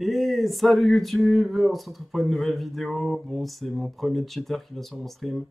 Et salut YouTube, on se retrouve pour une nouvelle vidéo. Bon, c'est mon premier cheater qui vient sur mon stream.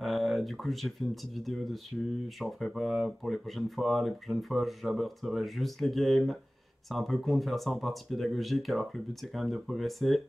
Euh, du coup, j'ai fait une petite vidéo dessus. J'en ferai pas pour les prochaines fois. Les prochaines fois, j'aborderai juste les games. C'est un peu con de faire ça en partie pédagogique, alors que le but c'est quand même de progresser.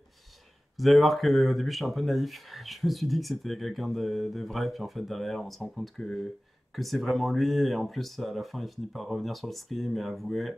Vous allez voir qu'au début, je suis un peu naïf. Je me suis dit que c'était quelqu'un de, de vrai, puis en fait, derrière, on se rend compte que, que c'est vraiment lui. Et en plus, à la fin, il finit par revenir sur le stream et avouer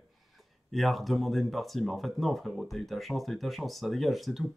et à redemander une partie. Mais en fait, non, frérot, t'as eu ta chance, t'as eu ta chance, ça dégage, c'est tout.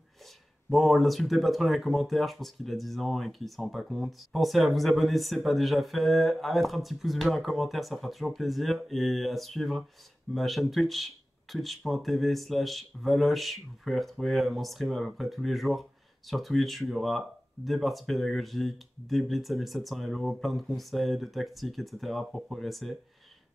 Bon, l'insultez pas trop dans les commentaires, je pense qu'il a 10 ans et qu'il s'en rend pas compte. Pensez à vous abonner si c'est pas déjà fait, à mettre un petit pouce bleu, un commentaire, ça fera toujours plaisir, et à suivre ma chaîne Twitch, twitch.tv slash valoche. Vous pouvez retrouver euh, mon stream à peu près tous les jours sur Twitch où il y aura des parties pédagogiques, des blitz à 1700 Elo, plein de conseils, de tactiques, etc. pour progresser.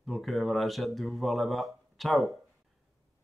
Donc euh, voilà, j'ai hâte de vous voir là-bas. Ciao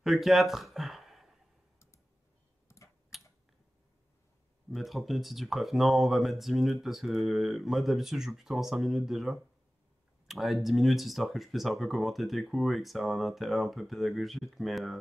E4. Mets 30 minutes si tu préfères. Non, on va mettre 10 minutes parce que moi d'habitude je joue plutôt en 5 minutes déjà. Ouais, 10 minutes histoire que je puisse un peu commenter tes coups et que ça a un intérêt un peu pédagogique. Mais, euh,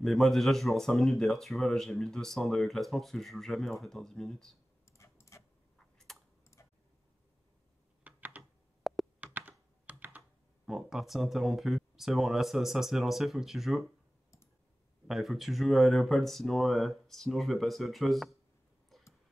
mais moi déjà je joue en 5 minutes. D'ailleurs, tu vois, là j'ai 1200 de classement parce que je joue jamais en fait en 10 minutes. Bon, partie interrompue. C'est bon, là, ça, s'est lancé, faut que tu joues. il faut que tu joues à Léopold, sinon, euh, sinon je vais passer à autre chose.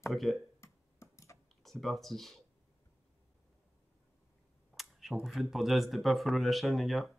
Ok. C'est parti. J'en profite pour dire, n'hésitez pas à follow la chaîne, les gars.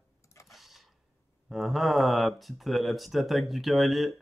Ah ah, euh, la petite attaque du cavalier.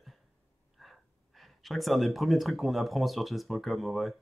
Je crois que c'est un des premiers trucs qu'on apprend sur chess.com, en vrai.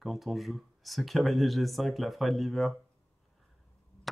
Quand on joue. Ce cavalier G5, la fried liver.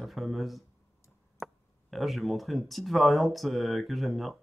La fameuse. Là, je vais montrer une petite variante euh, que j'aime bien.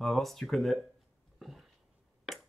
On va voir si tu connais.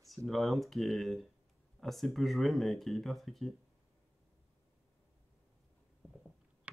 C'est une variante qui est assez peu jouée, mais qui est hyper tricky.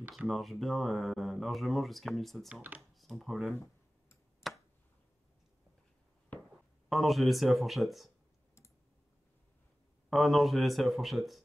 Et qui marche bien euh, largement jusqu'à 1700, sans problème. Oh non, j'ai laissé la fourchette. Oh non, j'ai laissé la fourchette.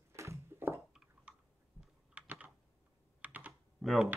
Merde.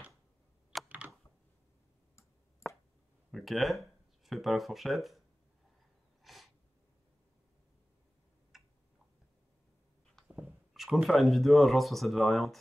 Ok, tu fais pas la fourchette. Je compte faire une vidéo un jour sur cette variante.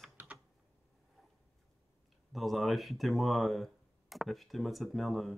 Dans un réfutez-moi euh, réfutez-moi de cette merde euh,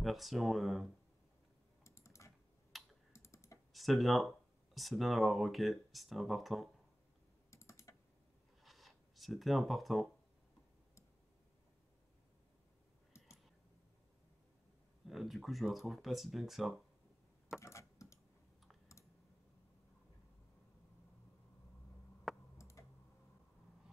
version euh, c'est bien. C'est bien d'avoir roqué c'était important. C'était important du coup, je me retrouve pas si bien que ça.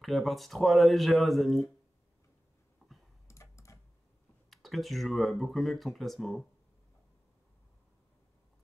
Pris la partie 3 à la légère, les amis tout tu joues euh, beaucoup mieux que ton classement. Hein.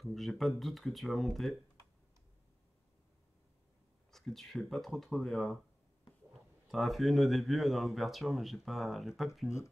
Donc j'ai pas de doute que tu vas monter. Parce que tu fais pas trop trop d'erreurs. T'en as fait une au début euh, dans l'ouverture, mais j'ai pas, j'ai pas puni.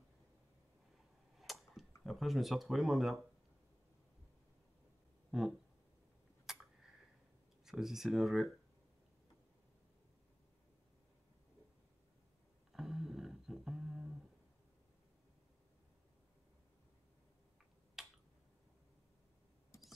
Après, je me suis retrouvé moins bien. Hmm. Ça aussi, c'est bien joué.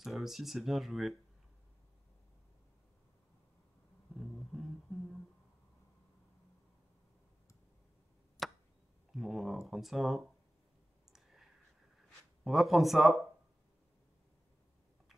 Ça aussi, c'est bien joué. Bon, on va prendre ça. Hein. On va prendre ça.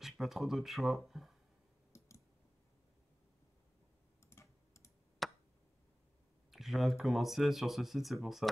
J'ai pas trop d'autres choix. Je viens de commencer sur ce site, c'est pour ça.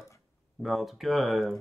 Ben, en tout cas, euh,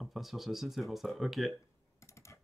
enfin sur ce site, c'est pour ça. Ok.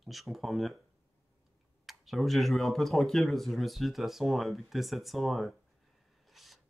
Je comprends mieux. J'avoue que j'ai joué un peu tranquille parce que je me suis dit, de toute façon, euh, vu que t'es 700, euh,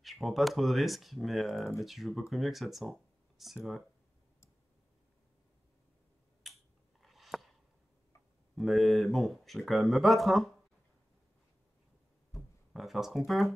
je prends pas trop de risques, mais, euh, mais tu joues beaucoup mieux que 700. C'est vrai. Mais bon, je vais quand même me battre, hein. On va faire ce qu'on peut.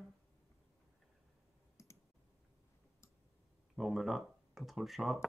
Bon, ben là, pas trop le choix.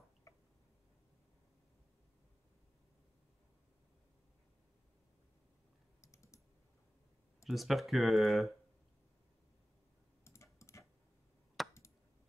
J'espère que...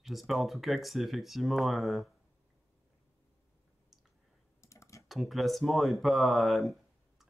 J'espère en tout cas que c'est effectivement euh, ton classement et pas,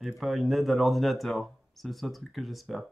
et pas une aide à l'ordinateur. C'est le seul truc que j'espère.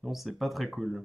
Sinon, c'est pas très cool.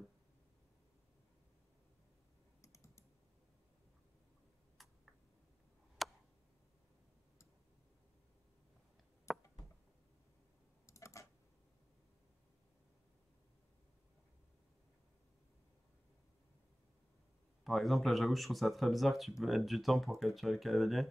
Par exemple, là, j'avoue, je trouve ça très bizarre que tu peux mettre du temps pour capturer le cavalier.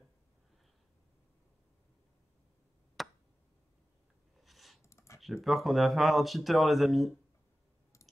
J'ai peur qu'on ait affaire à un cheater, les amis.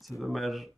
C'est dommage.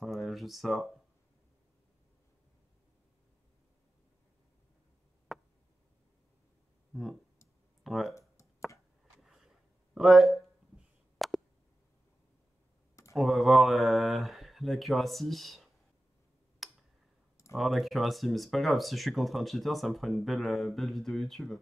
Ouais, juste ça. Hmm. Ouais. Ouais. On va voir l'accuracy. Alors l'accuracy, mais c'est pas grave, si je suis contre un cheater, ça me fera une belle, euh, vidéo YouTube.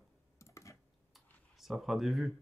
Ça fera des vues.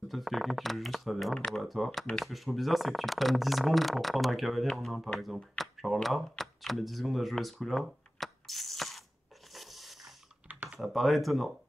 Peut-être quelqu'un qui joue juste très bien, bon à toi. Mais ce que je trouve bizarre, c'est que tu prennes 10 secondes pour prendre un cavalier en un, par exemple. Genre là, tu mets 10 secondes à jouer ce coup-là. Ça paraît étonnant.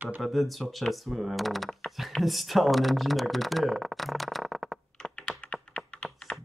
T'as pas d'aide sur chess, oui, mais bon. si t'as un engine à côté... Euh,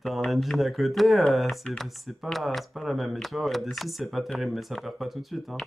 t'as un engine à côté, euh, c'est pas, pas la même. Mais tu vois, ouais, D6, c'est pas terrible, mais ça perd pas tout de suite. Hein.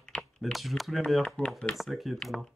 Mais tu joues tous les meilleurs coups, en fait. C'est ça qui est étonnant.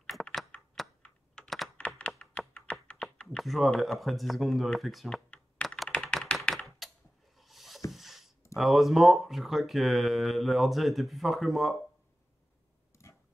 toujours après 10 secondes de réflexion. Heureusement, je crois que l'ordi été plus fort que moi.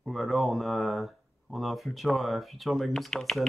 Ou alors on a, on a un futur, euh, futur Magnus Carlsen.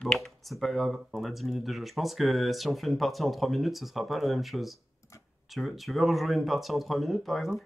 Bon, c'est pas grave, on a 10 minutes de jeu. Je pense que si on fait une partie en 3 minutes, ce sera pas la même chose. Tu veux, rejouer une partie en 3 minutes, par exemple?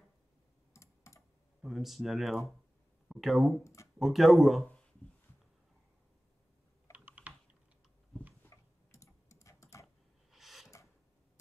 On va me signaler, hein. Au cas où. Au cas où, hein.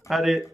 Allez.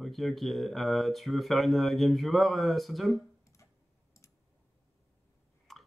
Ok, ok. Euh, tu veux faire une euh, game viewer, euh, Sodium?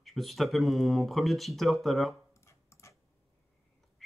Je me suis tapé mon premier cheater tout à l'heure.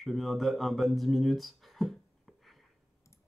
Je lui ai mis un, ban 10 minutes.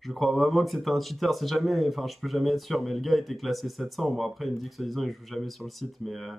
je crois vraiment que c'était un cheater. C'est jamais, enfin, je peux jamais être sûr, mais le gars était classé 700. Bon, après, il me dit que soi-disant, il joue jamais sur le site, mais euh,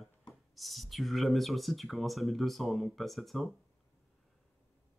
si tu joues jamais sur le site, tu commences à 1200, donc pas 700.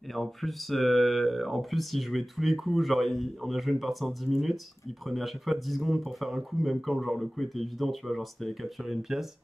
Et en plus, euh, en plus, il jouait tous les coups. Genre, on a joué une partie en 10 minutes. Il prenait à chaque fois 10 secondes pour faire un coup, même quand genre, le coup était évident, tu vois. Genre, c'était capturer une pièce.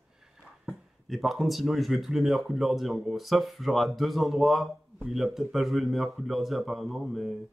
Et par contre, sinon, il jouait tous les meilleurs coups de l'ordi, en gros. Sauf, genre, à deux endroits il a peut-être pas joué le meilleur coup de l'ordi apparemment, mais...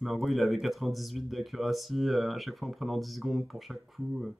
Mais en gros, il avait 98 d'accuracy euh, à chaque fois en prenant 10 secondes pour chaque coup. Euh.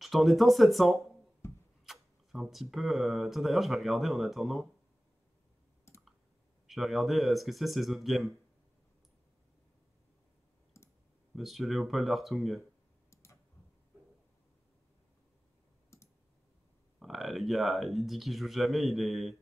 Tout en étant 700. C'est un petit peu... Euh, toi d'ailleurs, je vais regarder en attendant. Je vais regarder ce que c'est ces autres games. Monsieur Léopold Hartung. les gars, il dit qu'il joue jamais, il est...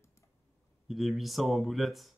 Il est 800 en boulette.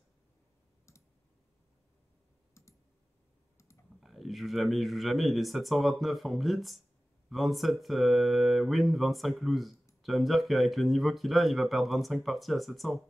Il joue jamais, il joue jamais. Il est 729 en blitz, 27 euh, win, 25 lose. Tu vas me dire qu'avec le niveau qu'il a, il va perdre 25 parties à 700.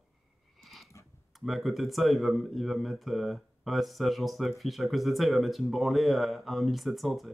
Mais à côté de ça, il va, il va mettre... Euh, ouais, c'est ça, j'en fiche. À côté de ça, il va mettre une branlée à, 1700,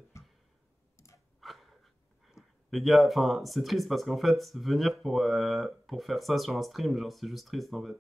Les gars, enfin, c'est triste parce qu'en fait, venir pour, euh, pour faire ça sur un stream, genre, c'est juste triste en fait.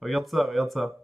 Regarde ça, regarde ça.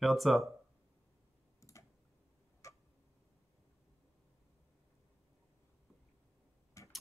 Regarde ça.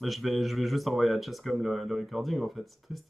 Je vais, je vais juste envoyer à Chesscom le, le recording en fait, c'est triste.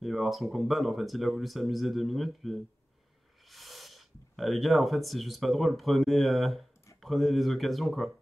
Il va avoir son compte ban en fait. Il a voulu s'amuser deux minutes puis. Ah, les gars, en fait, c'est juste pas drôle. Prenez, euh, prenez les occasions quoi.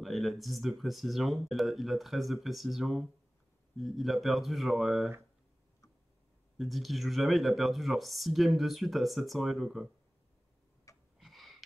Là, il a 10 de précision. Il a, il a 13 de précision il, a perdu genre. Euh, il dit qu'il joue jamais, il a perdu genre 6 games de suite à 700 Elo quoi.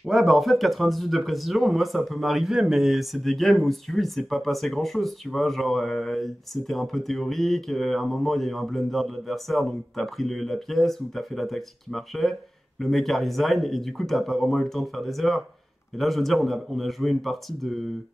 Ouais, bah en fait, 98 de précision, moi ça peut m'arriver, mais c'est des games où, si tu veux, il s'est pas passé grand-chose, tu vois. Genre, euh, c'était un peu théorique. euh, à un moment, il y a eu un blunder de l'adversaire, donc t'as pris la pièce ou t'as fait la tactique qui marchait. Le mec a resign, et du coup, t'as pas vraiment eu le temps de faire des erreurs. Et là, je veux dire, on a, on joué une partie de,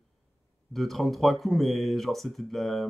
de 33 coups, mais genre, c'était de la.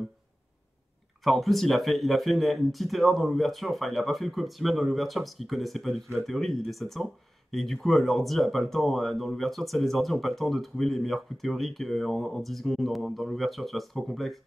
Enfin, en plus, il a fait, une, petite erreur dans l'ouverture. Enfin, il a pas fait le coup optimal dans l'ouverture parce qu'il connaissait pas du tout la théorie. Il est 700. Et du coup, euh, l'ordi a pas le temps, euh, dans l'ouverture, tu sais, les ordi ont pas le temps de trouver les meilleurs coups théoriques euh, en, en 10 secondes dans, l'ouverture, tu vois, c'est trop complexe.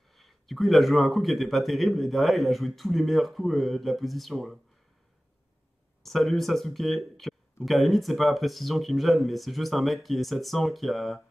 Du coup, il a joué un coup qui était pas terrible et derrière, il a joué tous les meilleurs coups de la position. Salut Sasuke. Donc à la limite, c'est pas la précision qui me gêne, mais c'est juste un mec qui est 700, qui a,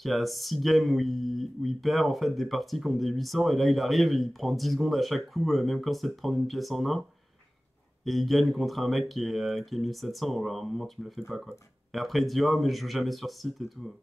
qui a 6 games où il, où il perd en fait des parties contre des 800, et là il arrive, il prend 10 secondes à chaque coup, euh, même quand c'est de prendre une pièce en un, et il gagne contre un mec qui est, euh, qui est 1700. Alors, à un moment, tu me le fais pas quoi. Et après, il dit Oh, mais je joue jamais sur site et tout.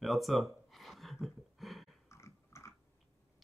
Regarde ça.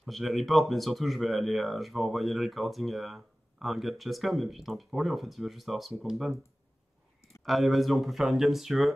Je les reporte, mais surtout, je vais aller, euh, je vais envoyer le recording à, à un gars de Chesscom, et puis tant pis pour lui, en fait, il va juste avoir son compte ban. Allez, vas-y, on peut faire une game si tu veux.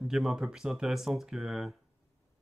Une game un peu plus intéressante que,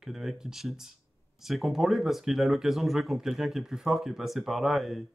que les mecs qui cheat. C'est con pour lui parce qu'il a l'occasion de jouer contre quelqu'un qui est plus fort, qui est passé par là et,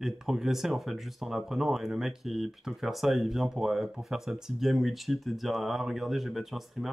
et de progresser en fait, juste en apprenant. Et le mec, plutôt que faire ça, il vient pour, euh, pour faire sa petite game où il cheat et dire Ah, regardez, j'ai battu un streamer.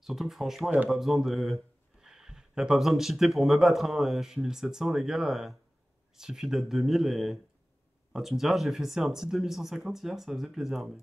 Surtout que franchement, il n'y a pas besoin de, a pas besoin de cheater pour me battre. hein. Euh, Je suis 1700, les gars. Il suffit d'être 2000 et. Ah, tu me diras, j'ai fait un petit 2150 hier, ça faisait plaisir. mais-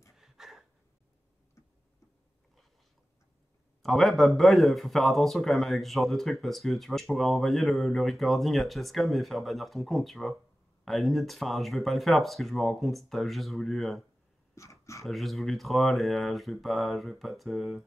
En vrai, Bad Boy, euh, faut faire attention quand même avec ce genre de truc parce que tu vois, je pourrais envoyer le, recording à Chesscom et faire bannir ton compte, tu vois. À la limite, enfin, je vais pas le faire parce que je me rends compte t'as juste voulu, euh, t'as juste voulu troll et euh, je vais pas, je vais pas te,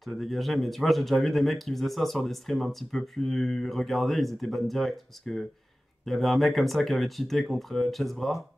te dégager. Mais tu vois, j'ai déjà vu des mecs qui faisaient ça sur des streams un petit peu plus regardés, ils étaient ban direct parce que il y avait un mec comme ça qui avait cheaté contre Chessbra.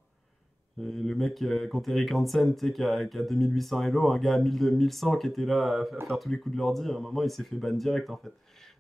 Le mec euh, contre Eric Hansen, qui a, qui a 2800 Elo, un gars à 1000 1100 qui était là à, fa- à faire tous les coups de l'ordi, à un moment il s'est fait ban direct en fait.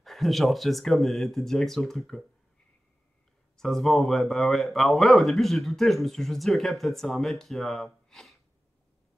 Genre Chesscom était direct sur le truc quoi. Ça se voit en vrai. Bah ouais. Bah en vrai au début j'ai douté, je me suis juste dit ok peut-être c'est un mec qui a,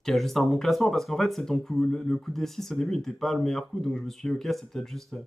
qui a juste un bon classement parce qu'en fait c'est ton coup, le, coup des 6 au début il était pas le meilleur coup donc je me suis dit ok c'est peut-être juste, euh,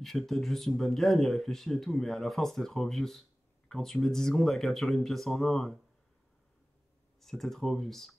il fait peut-être juste une bonne game, il réfléchit et tout, mais à la fin c'était trop obvious. Quand tu mets 10 secondes à capturer une pièce en un, euh, c'était trop obvious.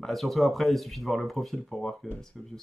Bah, surtout après, il suffit de voir le profil pour voir que c'est obvious.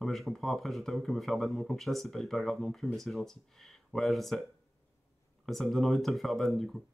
Non, mais je comprends. Après, je t'avoue que me faire ban mon compte chasse, c'est pas hyper grave non plus, mais c'est gentil. Ouais, je sais. Ça me donne envie de te le faire ban du coup.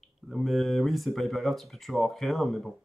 Mais oui, c'est pas hyper grave, tu peux toujours en recréer un, mais bon.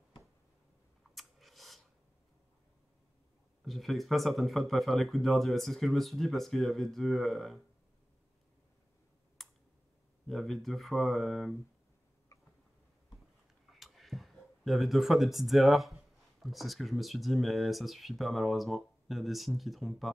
J'ai fait exprès certaines fois de pas faire les coups de l'ordi. C'est ce que je me suis dit parce qu'il y avait deux. euh, Il y avait deux fois. euh, Il y avait deux fois des petites erreurs. C'est ce que je me suis dit, mais ça suffit pas malheureusement. Il y a des signes qui trompent pas.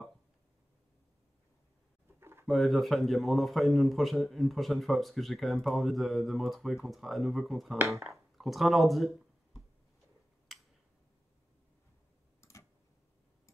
Bon, allez, viens faire une game. On en fera une, prochaine, une prochaine fois parce que j'ai quand même pas envie de, me retrouver à nouveau contre un, contre un ordi.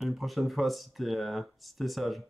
Une prochaine fois si t'es euh, si t'es sage.